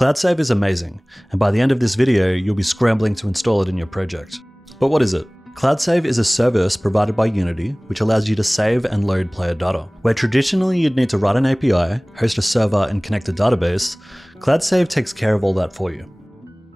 CloudSave is amazing, and by the end of this video, you'll be scrambling to install it in your project. But what is it? CloudSave is a service provided by Unity which allows you to save and load player data. Where traditionally you'd need to write an API, host a server, and connect a database, CloudSave takes care of all that for you.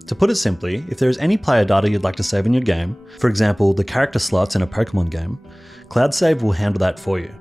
To put it simply, if there is any player data you'd like to save in your game, for example the character slots in a Pokemon game, CloudSave will handle that for you.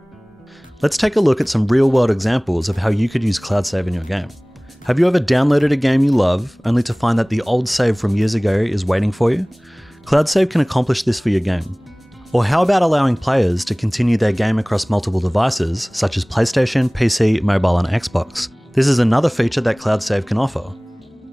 Let's take a look at some real world examples of how you could use CloudSave in your game. Have you ever downloaded a game you love only to find that the old save from years ago is waiting for you? CloudSave can accomplish this for your game. Or how about allowing players to continue their game across multiple devices, such as PlayStation, PC, mobile, and Xbox? This is another feature that CloudSave can offer.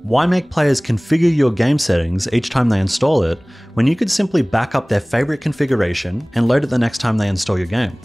Why make players configure your game settings each time they install it when you could simply back up their favorite configuration and load it the next time they install your game?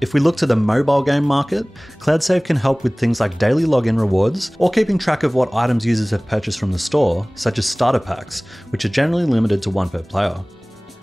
If we look to the mobile game market, CloudSave can help with things like daily login rewards or keeping track of what items users have purchased from the store, such as starter packs, which are generally limited to one per player.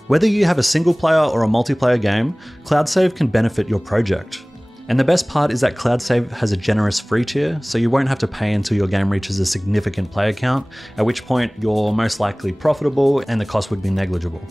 Whether you have a single player or a multiplayer game, CloudSave can benefit your project. And the best part is that CloudSave has a generous free tier, so you won't have to pay until your game reaches a significant player count, at which point you're most likely profitable and the cost would be negligible.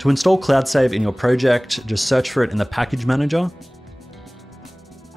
To install CloudSave in your project, just search for it in the package manager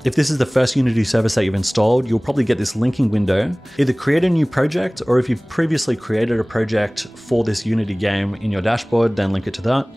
if this is the first Unity service that you've installed, you'll probably get this linking window. Either create a new project, or if you've previously created a project for this Unity game in your dashboard, then link it to that.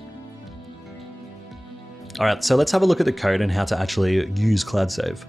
All right, so let's have a look at the code and how to actually use CloudSave.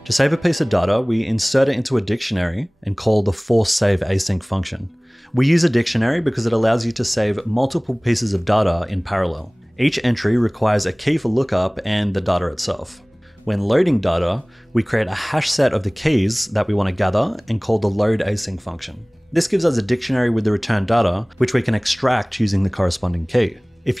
To save a piece of data, we insert it into a dictionary and call the force save async function. We use a dictionary because it allows you to save multiple pieces of data in parallel. Each entry requires a key for lookup and the data itself. When loading data, we create a hash set of the keys that we want to gather and call the load async function. This gives us a dictionary with the returned data, which we can extract using the corresponding key. If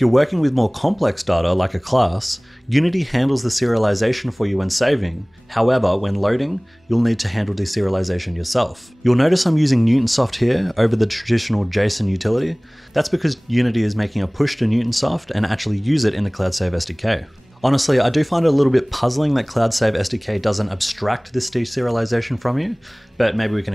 you're working with more complex data like a class, Unity handles the serialization for you when saving. However, when loading, you'll need to handle deserialization yourself. You'll notice I'm using Newtonsoft here over the traditional JSON utility. That's because Unity is making a push to Newtonsoft and actually use it in the CloudSave SDK. Honestly, I do find it a little bit puzzling that CloudSave SDK doesn't abstract this deserialization from you, but maybe we can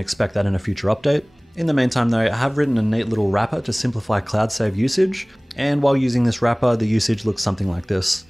expect that in a future update. In the meantime though, I have written a neat little wrapper to simplify CloudSave usage, and while using this wrapper, the usage looks something like this.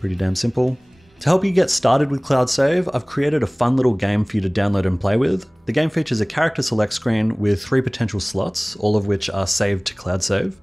Pretty damn simple. To help you get started with CloudSave, I've created a fun little game for you to download and play with. The game features a character select screen with three potential slots, all of which are saved to CloudSave.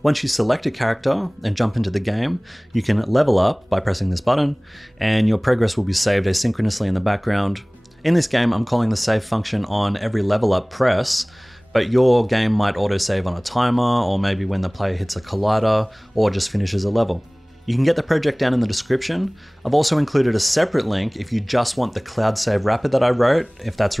Once you select a character and jump into the game, you can level up by pressing this button, and your progress will be saved asynchronously in the background. In this game, I'm calling the save function on every level up press, but your game might autosave on a timer, or maybe when the player hits a collider, or just finishes a level. You can get the project down in the description. I've also included a separate link if you just want the cloud save wrapper that I wrote, if that's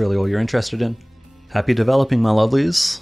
really all you're interested in. Happy developing, my lovelies.